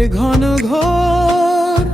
এ ঘন ঘোর,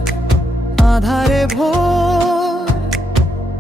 আধারে ভোর,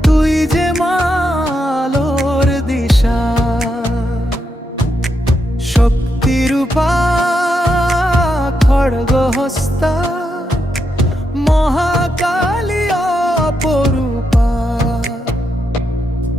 তুই যে মালোর দিশা। শক্তিরূপা খড়গ হস্তা, মহাকালী অপরূপা।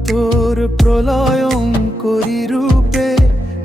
তোর প্রলয়ঙ্করী রূপে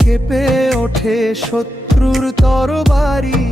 কেঁপে ওঠে শত্রুর তরবারি।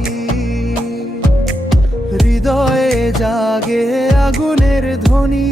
জাগে আগুনের ধ্বনি।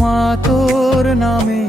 মা তোর নামে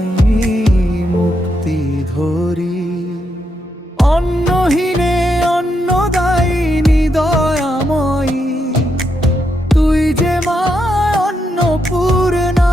মুক্তি ধরি। অন্নহীনে অন্নদায়িনী দয়াময়ী তুই যে মা অন্নপূর্ণা।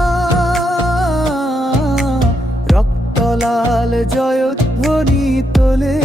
রক্তলাল জয়ধ্বনি তোলে।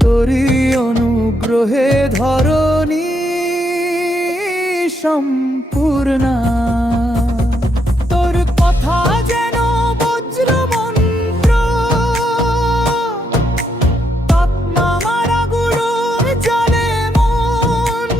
তোরি অনুগ্রহে ধরণী সম্পূর্ণা। তোর কথা যেন বজ্র মন্ত্র। তৎমামারাগুলোর জলে মন।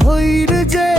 ধৈর্যে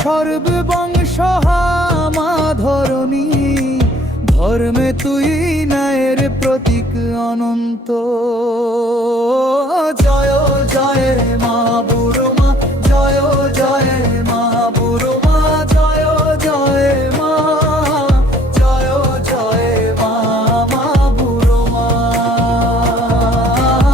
সর্ববংশ হামা ধরণী ধর্মে তুই ন্যায়ের প্রতীক অনন্ত।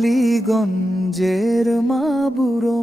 কালীগঞ্জের মা বুড়ো